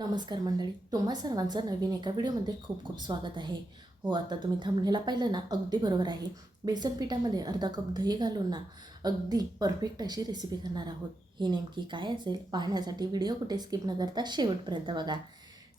नमस्कार मंडळी तुम्हा सर्वांचं नवीन एका व्हिडिओमध्ये खूप खूप स्वागत आहे. हो आता तुम्ही थंबनेला पाहिलं ना अगदी बरोबर आहे. बेसन पिठामध्ये अर्धा कप दही घालून ना अगदी परफेक्ट अशी रेसिपी करणार आहोत. ही नेमकी काय असेल पाहण्यासाठी व्हिडिओ कुठे स्किप न करता शेवटपर्यंत बघा.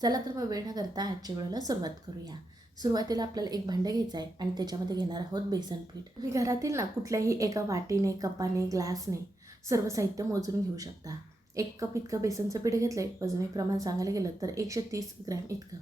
चला तर मग वेळ न करता आजच्या वेळेला सुरुवात करूया. सुरुवातीला आपल्याला एक भांडं घ्यायचं आहे आणि त्याच्यामध्ये घेणार आहोत बेसन पीठ. तुम्ही घरातील ना कुठल्याही एका वाटीने कपाने ग्लासने सर्व साहित्य मोजून घेऊ शकता. एक कप इतकं बेसनचं पीठ घेतलं आहे वजनी प्रमाण सांगायला गेलं तर एकशे तीस ग्रॅम इतकं.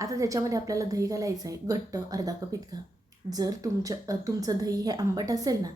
आता त्याच्यामध्ये आपल्याला दही घालायचं आहे घट्ट अर्धा कप इतकं. जर तुमचं तुमचं दही हे आंबट असेल ना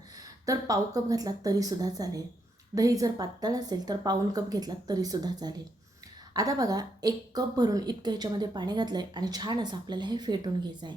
तर पाव कप घातलात तरीसुद्धा चालेल. दही जर पातळ असेल तर पाऊण कप घेतलात तरीसुद्धा चालेल. आता बघा एक कप भरून इतकं ह्याच्यामध्ये पाणी घातलं आहे आणि छान असं आपल्याला हे फेटून घ्यायचं आहे.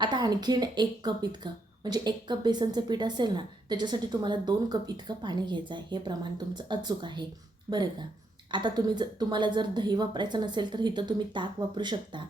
आता आणखीन एक कप इतकं. म्हणजे एक कप बेसनचं पीठ असेल ना त्याच्यासाठी तुम्हाला दोन कप इतकं पाणी घ्यायचं आहे. हे प्रमाण तुमचं अचूक आहे. बरं का? आता तुम्ही जर तुम्हाला जर दही वापरायचं नसेल तर इथं तुम्ही ताक वापरू शकता.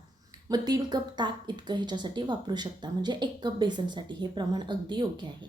मग तीन कप ताक इतकं ह्याच्यासाठी वापरू शकता. म्हणजे एक कप बेसनसाठी हे प्रमाण अगदी योग्य आहे.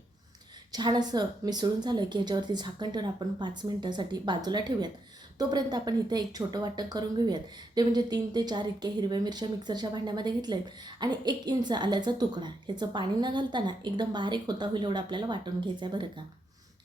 छान असं मिसळून झालं की ह्याच्यावरती झाकण ठेवून आपण पाच मिनटासाठी बाजूला ठेवूयात. तोपर्यंत आपण इथे एक छोटं वाटप करून घेऊयात. ते म्हणजे तीन ते चार इतक्या हिरव्या मिरच्या मिक्सरच्या भांड्यामध्ये घेतल्या आहेत आणि एक इंच आल्याचा तुकडा. ह्याचं पाणी न घालताना एकदम बारीक होता होईल एवढं आपल्याला वाटून घ्यायचं आहे बरं का?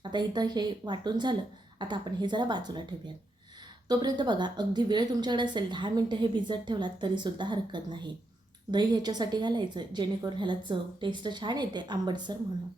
आता इथं हे वाटून झालं. आता आपण हे जरा बाजूला ठेवूयात. तोपर्यंत बघा अगदी वेळ तुमच्याकडे असेल दहा मिनटं हे भिजत ठेवलात तरीसुद्धा हरकत नाही. दही ह्याच्यासाठी घालायचं जेणेकरून ह्याला चव टेस्ट छान येते आंबटसर म्हणून.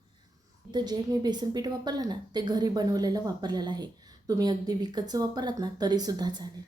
तर जे मी बेसन पीठ वापरलं ना ते घरी बनवलेलं वापरलेलं आहे. तुम्ही अगदी विकतचं वापरलात ना तरीसुद्धा चालेल.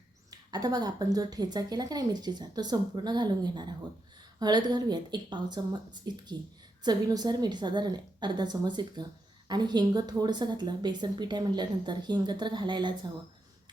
आता बघा आपण जो ठेचा केला की नाही मिरचीचा तो संपूर्ण घालून घेणार आहोत. हळद घालूयात एक पाव चम्मच इतकी. चवीनुसार मीठ साधारण अर्धा चम्मच इतकं. आणि हिंग थोडंसं घातलं बेसन पीठ आहे म्हटल्यानंतर हिंग तर घालायलाच हवं.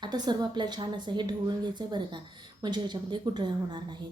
आता सर्व आपल्याला छान असं हे ढवळून घ्यायचं आहे बरं का? म्हणजे ह्याच्यामध्ये कुठळ्या होणार नाहीत.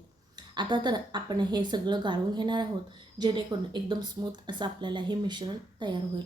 आता तर आपण हे सगळं गाळून घेणार आहोत जेणेकरून एकदम स्मूथ असं आपल्याला हे मिश्रण तयार होईल.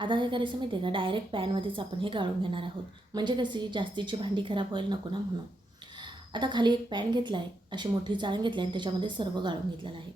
आता काय करायचं माहिती आहे का? डायरेक्ट पॅनमध्येच आपण हे गाळून घेणार आहोत. म्हणजे कशी जास्तीची भांडी खराब होईल नको ना म्हणून. आता खाली एक पॅन घेतला आहे अशी मोठी चाळण घेतली आहे आणि त्याच्यामध्ये सर्व गाळून घेतलेलं आहे.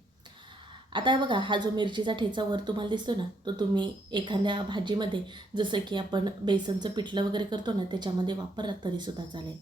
आता बघा हा जो मिरचीचा ठेचा वर तुम्हाला दिसतो ना तो तुम्ही एखाद्या भाजीमध्ये जसं की आपण बेसनचं पिठलं वगैरे करतो ना त्याच्यामध्ये वापरलात तरीसुद्धा चालेल.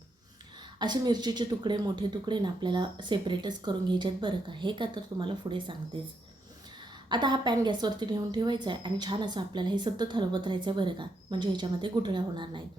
असे मिरचीचे तुकडे मोठे तुकडे ना आपल्याला सेपरेटच करून घ्यायचे आहेत बरं का? हे का तर तुम्हाला पुढे सांगतेच. आता हा पॅन गॅसवरती घेऊन ठेवायचा आहे आणि छान असं आपल्याला हे सतत हलवत राहायचं आहे बरं का? म्हणजे ह्याच्यामध्ये गुठळ्या होणार नाहीत.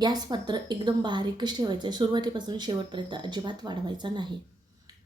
गॅस पात्र एकदम बारीकच ठेवायचं आहे. सुरुवातीपासून शेवटपर्यंत अजिबात वाढवायचा नाही.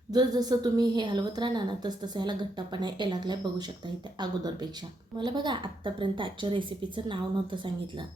जसजसं तुम्ही हे हलवत राहणार ना तस तसं ह्याला घट्टपणा यायला लागलाय बघू शकता इथे अगोदरपेक्षा. मला बघा आत्तापर्यंत आजच्या रेसिपीचं नाव नव्हतं सांगितलं.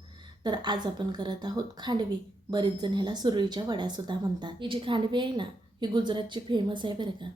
तर आज आपण करत आहोत खांडवी. बरेच जण ह्याला सुरळीच्या वड्यासुद्धा म्हणतात. ही जी खांडवी आहे ना ही गुजरातची फेमस आहे बरं का.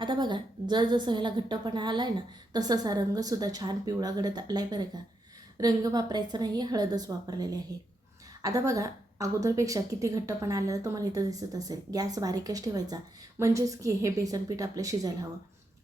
आता बघा जर जसं ह्याला घट्टपणा आला आहे ना तसाचा रंगसुद्धा छान पिवळा गडत आला आहे बरं का. रंग वापरायचा नाही हळदच वापरलेली आहे. आता बघा अगोदरपेक्षा किती घट्टपणा आलेला तुम्हाला इथं दिसत असेल. गॅस बारीकच ठेवायचा. म्हणजेच की हे बेसन पीठ आपलं शिजायला हवं.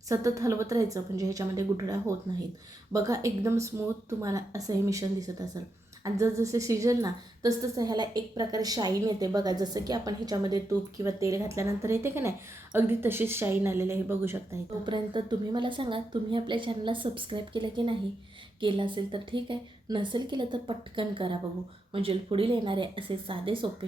सतत हलवत राहायचं म्हणजे ह्याच्यामध्ये गुठळ्या होत नाहीत. बघा एकदम स्मूथ तुम्हाला असं हे मिश्रण दिसत असेल. आणि जर शिजेल ना तसं तसं ह्याला एक प्रकारे शाईन येते. बघा जसं की आपण ह्याच्यामध्ये तूप किंवा तेल घातल्यानंतर येते का नाही? अगदी तशीच शाईन आलेली आहे बघू शकता तोपर्यंत तुम्ही मला सांगा तुम्ही आपल्या चॅनलला सबस्क्राईब केलं की नाही? केलं असेल तर ठीक आहे. नसेल केलं तर पटकन करा बघू. म्हणजे पुढील येणारे असे साधे सोपे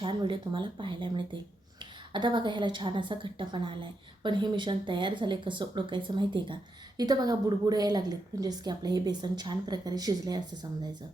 छान व्हिडिओ तुम्हाला पाहायला मिळते आता बघा ह्याला छान असा घट्टपणा आला आहे पण हे मिश्रण तयार झाले कसं ओळखायचं माहिती आहे का? इथं बघा बुडबुडे यायला लागलेत. म्हणजेच की आपलं हे बेसन छान प्रकारे शिजले आहे असं समजायचं.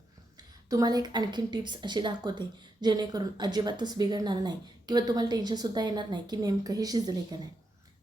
तुम्हाला एक आणखीन टिप्स अशी दाखवते जेणेकरून अजिबातच बिघडणार नाही किंवा तुम्हाला टेन्शनसुद्धा येणार नाही की नेमकं हे शिजले का नाही.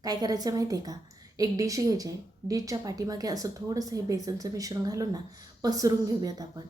काय करायचं माहिती आहे का? एक डिश घ्यायची आहे. डिशच्या पाठीमागे असं थोडंसं हे बेसनचं मिश्रण घालून ना पसरून घेऊयात आपण.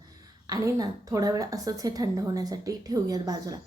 आणि ना थोडा वेळ असंच हे थंड होण्यासाठी ठेवूयात बाजूला.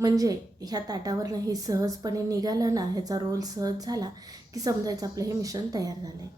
म्हणजे ह्या ताटावरनं हे सहजपणे निघालं ना ह्याचा रोल सहज झाला की समजायचं आपलं हे मिश्रण तयार झालं आहे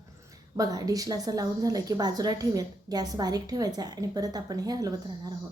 बघा डिशला असं लावून झालं की बाजूला ठेवूयात. गॅस बारीक ठेवायचा आणि परत आपण हे हलवत राहणार आहोत.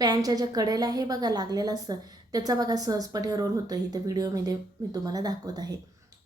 पॅनच्या ज्या कडेला हे बघा लागलेलं असतं त्याचा बघा सहजपणे रोल होतं इथं व्हिडिओमध्ये मी तुम्हाला दाखवत आहे.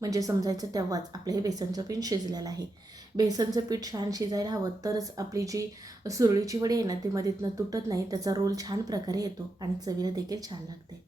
म्हणजे समजायचं तेव्हाच आपलं हे बेसनचं पीठ शिजलेलं आहे. बेसनचं पीठ छान शिजायला हवं तरच आपली जी सुरळीची वडी आहे ना ती मधीतनं तुटत नाही त्याचा रोल छान प्रकारे येतो आणि चवीला देखील छान लागते.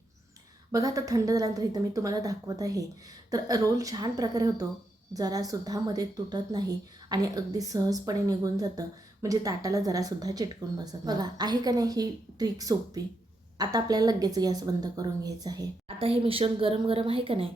बघा आता थंड झाल्यानंतर इथं मी तुम्हाला दाखवत आहे. तर रोल छान प्रकारे होतो जरासुद्धा मध्ये तुटत नाही आणि अगदी सहजपणे निघून जातं. म्हणजे ताटाला जरासुद्धा चिटकून बसत बघा आहे का नाही ही ट्रिक सोपी? आता आपल्याला लगेच गॅस बंद करून घ्यायचा आहे. आता हे मिश्रण गरम गरम आहे का नाही?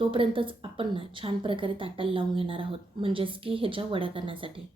तोपर्यंतच आपण ना छान प्रकारे ताटाला लावून घेणार आहोत म्हणजेच की ह्याच्या वड्या करण्यासाठी.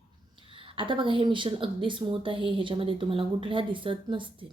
आता बघा हे मिश्रण अगदी स्मूथ आहे ह्याच्यामध्ये तुम्हाला गुठळ्या दिसत नसतील.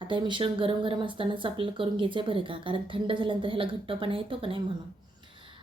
आता हे मिश्रण गरम गरम असतानाच आपल्याला करून घ्यायचं आहे बरं का? कारण थंड झाल्यानंतर ह्याला घट्टपणा येतो का नाही म्हणून?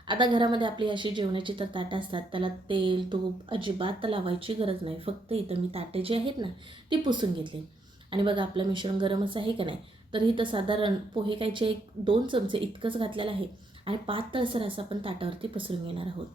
आता घरामध्ये आपली अशी जेवणाची तर ताटं असतात त्याला तेल तूप अजिबात लावायची गरज नाही. फक्त इथं मी ताटे जी आहेत ना ती पुसून घेतली. आणि बघा आपलं मिश्रण गरमच आहे का नाही? तर इथं साधारण पोहे कायचे एक दोन चमचे इतकंच घातलेलं आहे. आणि पातळसर असं आपण ताटावरती पसरून घेणार आहोत.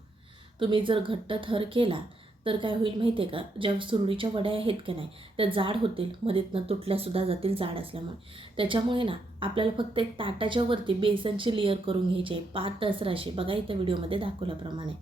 तुम्ही जर घट्ट थर केला तर काय होईल माहिती आहे का? ज्या सुरळीच्या वड्या आहेत का नाही त्या जाड होतील. मध्येतनं तुटल्यासुद्धा जातील जाड असल्यामुळे. त्याच्यामुळे ना आपल्याला फक्त एक ताटाच्या वरती बेसनची लेअर करून घ्यायची आहे. पातळसर अशी. बघा इथं व्हिडिओमध्ये दाखवल्याप्रमाणे.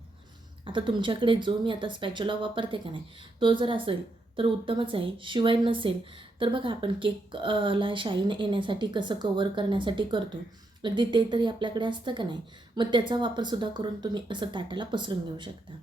आता तुमच्याकडे जो मी आता स्पॅच्युला वापरते का नाही तो जर असेल तर उत्तमच आहे. शिवाय नसेल तर बघा आपण केक ला शाईन येण्यासाठी कसं कवर करण्यासाठी करतो. अगदी ते तरी आपल्याकडे असतं का नाही? मग त्याचा वापरसुद्धा करून तुम्ही असं ताटाला पसरून घेऊ शकता.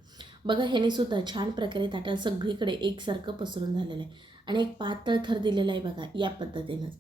बघा ह्याने सुद्धा छान प्रकारे ताटाला सगळीकडे एकसारखं पसरून झालेलं आहे. आणि एक पातळ थर दिलेला आहे बघा या पद्धतीनंच.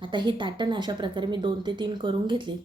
आता ही ताटं ना अशा प्रकारे मी दोन ते तीन करून घेतलीत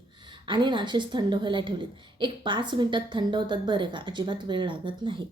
आणि ना थंड व्हायला ठेवलीत. एक पाच मिनटात थंड होतात बरं का? अजिबात वेळ लागत नाही.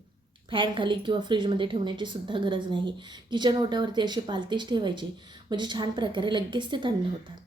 फॅन खाली किंवा फ्रीजमध्ये ठेवण्याची सुद्धा गरज नाही. किचन ओट्यावरती अशी पालतीच ठेवायची. म्हणजे छान प्रकारे लगेच ते थंड होतात.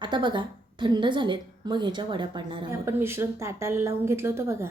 आता बघा थंड झालेत मग ह्याच्या वड्या पाडणार आहोत. आपण मिश्रण ताटाला लावून घेतलं होतं बघा.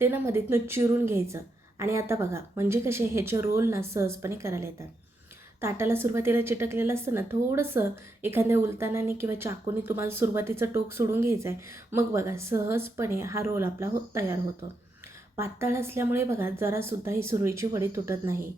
ते ना मध्येतनं चिरून घ्यायचं. आणि आता बघा म्हणजे कसे ह्याचे रोल ना सहजपणे करायला येतात. ताटाला सुरुवातीला चिटकलेलं असतं ना थोडंसं एखाद्या उलतानाने किंवा चाकूने तुम्हाला सुरुवातीचं टोक सोडून घ्यायचं आहे. मग बघा सहजपणे हा रोल आपला हो तयार होतो. पातळ असल्यामुळे बघा जरासुद्धा ही सुरळीची वडी तुटत नाही.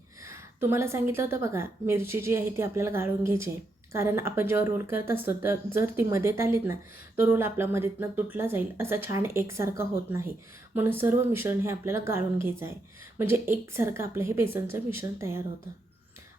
तुम्हाला सांगितलं होतं बघा मिरची जी आहे ती आपल्याला गाळून घ्यायची आहे. कारण आपण जेव्हा रोल करत असतो तर जर ती मध्येत आलीत ना तो रोल आपला मध्येतनं तुटला जाईल असा छान एकसारखा होत नाही. म्हणून सर्व मिश्रण हे आपल्याला गाळून घ्यायचं आहे. म्हणजे एकसारखं आपलं हे बेसनचं मिश्रण तयार होतं.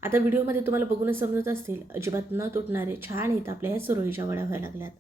आता व्हिडिओमध्ये तुम्हाला बघूनच समजत असतील अजिबात न तुटणारे छान आहेत आपल्या ह्या सुरळीच्या वड्या व्हायला लागल्यात.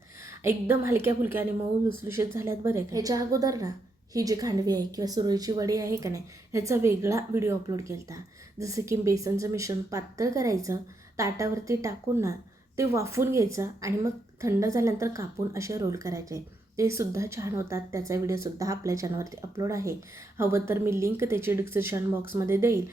एकदम हलक्या फुलक्या आणि मऊ लुसलुशीत झाल्यात बरे ह्याच्या अगोदर ना ही जी खांडवी आहे किंवा सुरळीची वडी आहे का नाही ह्याचा वेगळा व्हिडिओ अपलोड केला होता जसं की बेसनचं मिश्रण पातळ करायचं ताटावरती टाकून ना ते वाफून घ्यायचं आणि मग थंड झाल्यानंतर कापून असे रोल करायचे. ते सुद्धा छान होतात. त्याचा व्हिडिओसुद्धा आपल्या चॅनलवरती अपलोड आहे. हवं तर मी लिंक त्याची डिस्क्रिप्शन बॉक्समध्ये देईल.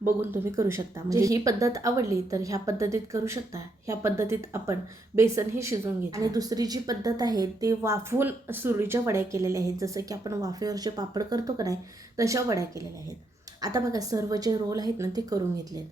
बघून तुम्ही करू शकता. म्हणजे ही पद्धत आवडली तर ह्या पद्धतीत करू शकता. ह्या पद्धतीत आपण बेसन हे शिजवून घेतो आणि दुसरी जी पद्धत आहे ते वाफून सुरळीच्या वड्या केलेल्या आहेत. जसं की आपण वाफेवरचे पापड करतो का नाही तशा वड्या केलेल्या आहेत. आता बघा सर्व जे रोल आहेत ना ते करून घेतलेत.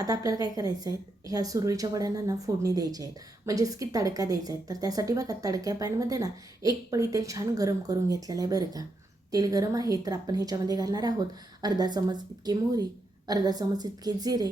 आता आपल्याला काय करायचं आहे? ह्या सुरळीच्या वड्यांना ना फोडणी द्यायची आहेत. म्हणजेच की तडका द्यायचा आहे. तर त्यासाठी बघा तडक्या पॅनमध्ये ना एक पळी तेल छान गरम करून घेतलेलं आहे बरं का. तेल गरम आहे तर आपण ह्याच्यामध्ये घालणार आहोत अर्धा चमच इतके मोहरी अर्धा चमच इतके जिरे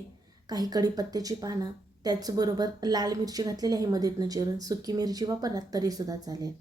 काही कढीपत्त्याची पानं त्याचबरोबर लाल मिरची घातलेली आहे मध्येतनं चिरून. सुकी मिरची वापरलात तरीसुद्धा चालेल.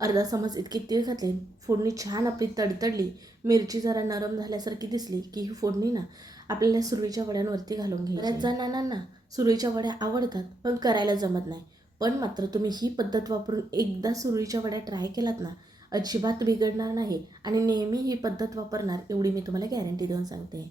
अर्धा चमच इतकी तीळ घातले फोडणी छान आपली तडतडली. मिरची जरा नरम झाल्यासारखी दिसली की ही फोडणी ना आपल्याला सुरवीच्या वड्यांवरती घालून घ्यायची. बऱ्याच जणांना सुरळीच्या वड्या आवडतात पण करायला जमत नाही. पण मात्र तुम्ही ही पद्धत वापरून एकदा सुरळीच्या वड्या ट्राय केलात ना अजिबात बिघडणार नाही आणि नेहमी ही पद्धत वापरणार एवढी मी तुम्हाला गॅरंटी देऊन सांगते.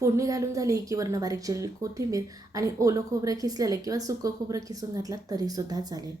फोडणी घालून झाली की वरनं बारीक चिरलेली कोथिंबीर आणि ओलं खोबरं किसलेलं किंवा सुकं खोबरं किसून घातलं तरीसुद्धा चालेल.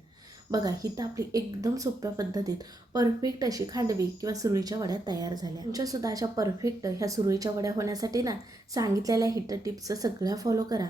बघा ही तर आपली एकदम सोप्या पद्धतीत परफेक्ट अशी खांडवी किंवा सुरळीच्या वड्या तयार झाल्या. तुमच्यासुद्धा अशा परफेक्ट ह्या सुरळीच्या वड्या होण्यासाठी ना सांगितलेल्या हिटर टिप्सचं सगळ्या फॉलो करा.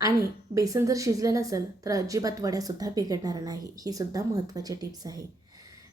आणि बेसन जर शिजलेलं असेल तर अजिबात वड्यासुद्धा बिघडणार नाही. ही सुद्धा महत्त्वाची टिप्स आहे.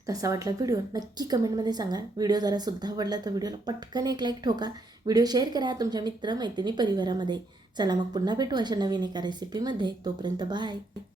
कसा वाटला व्हिडिओ नक्की कमेंटमध्ये सांगा. व्हिडिओ जरासुद्धा आवडला तर व्हिडिओला पटकन एक लाईक ठोका. व्हिडिओ शेअर करा तुमच्या मित्र मैत्रिणी परिवारामध्ये. चला मग पुन्हा भेटू अशा नवीन एका रेसिपीमध्ये तोपर्यंत बाय